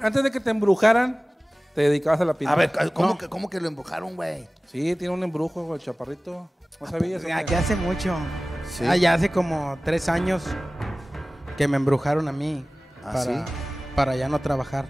antes de que te embrujaran, te dedicabas a la pintura. A ver, ¿cómo, No. que, cómo que lo embrujaron, güey? Sí, tiene un embrujo, güey, chaparrito. ¿No sabías? o Ya, qué? que hace mucho. Sí. Ah, ya hace como tres años que me embrujaron a mí ¿Ah, para, sí? para ya no trabajar.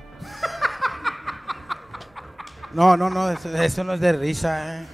No, no, no, eso, eso no es de risa, ¿eh?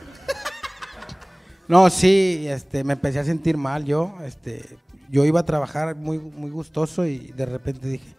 No, sí, este, me empecé a sentir mal yo, este, yo iba a trabajar muy, muy gustoso y de repente dije,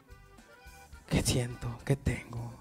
¿qué siento? ¿Qué tengo?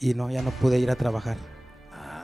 Y no, ya no pude ir a trabajar.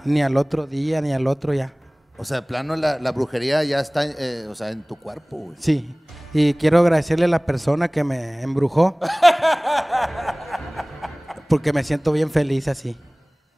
Ni al otro día, ni al otro ya. O sea, de plano la, la brujería ya está eh, o sea, en tu cuerpo, güey. Sí, y quiero agradecerle a la persona que me embrujó. Porque me siento bien feliz así,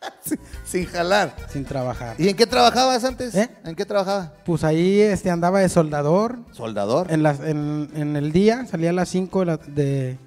Sin jalar. sin trabajar. ¿Y en qué trabajabas antes? ¿Eh? ¿En qué trabajaba? Pues ahí este, andaba de soldador. Soldador. En, las, en, en el día salía a las 5 de, de,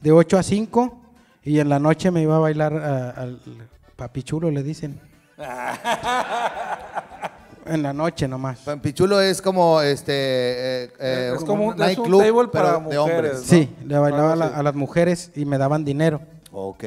de 8 a 5 y en la noche me iba a bailar a- al papichulo, le dicen. en la noche nomás. Pichulo es como este. eh, eh, Es como un- es un nightclub, table para de mujeres. hombres. ¿no? Sí, le bailaba a, las mujeres y me daban dinero. Ok.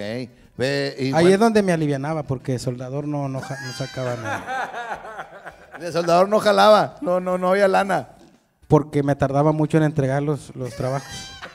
Ve, y Ahí bueno, es donde me alivianaba porque soldador no, no, no sacaba nada. El soldador no jalaba. No, no, no había lana. Porque me tardaba mucho en entregar los, los trabajos.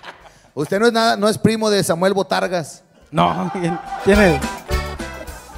Usted no es nada, no es primo de Samuel Botargas. No, tiene.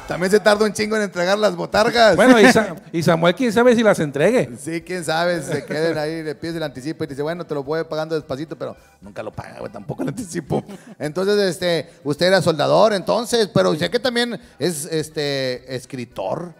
También se tarda un chingo en entregar las botargas. Bueno, y, Sa- y Samuel, quién sabe si las entregue. Sí, quién sabe, se queden ahí, le pides el anticipo y dice, bueno, te lo voy pagando despacito, pero nunca lo paga, güey, tampoco el anticipo. Entonces, este, usted era soldador, entonces, pero sé que también es, este, escritor,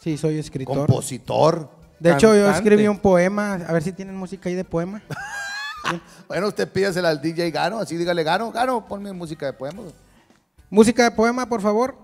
Sí, soy escritor. compositor. De hecho, yo escribí un poema. A ver si tienen música ahí de poema. Bueno, usted pídasela al DJ Gano, así dígale, Gano, Gano, ponme música de poemas. Música de poema, por favor.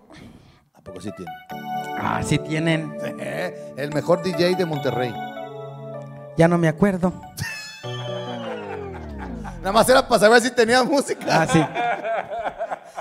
¿A poco sí tiene? Ah, sí tienen. El mejor DJ de Monterrey. Ya no me acuerdo. Nada más era para saber si tenía música. Ah, sí.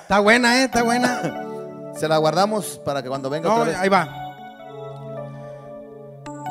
Está buena, ¿eh? Está buena. Se la guardamos para que cuando venga No, otra vez. ahí va.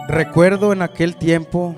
Recuerdo en aquel tiempo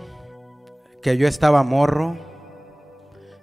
que yo estaba morro.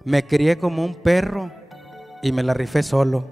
Me crié como un perro y me la rifé solo.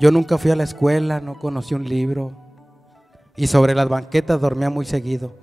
Yo nunca fui a la escuela, no conocí un libro. Y sobre las banquetas dormía muy seguido.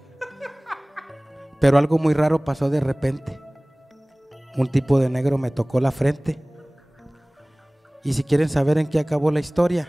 Pero algo muy raro pasó de repente. Un tipo de negro me tocó la frente. Y si quieren saber en qué acabó la historia,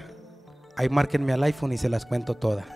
ahí márquenme al iPhone y se las cuento todas.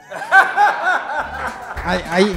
Ahí,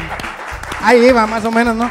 ahí, iba, más o menos, ¿no?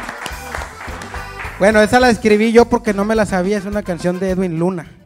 Bueno, esa la escribí yo porque no me la sabía, es una canción de Edwin Luna.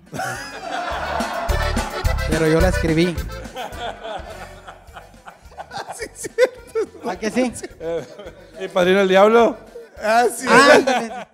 Pero yo la escribí. ¿A que sí? ¿El padrino del diablo? Ah, sí. Ándale.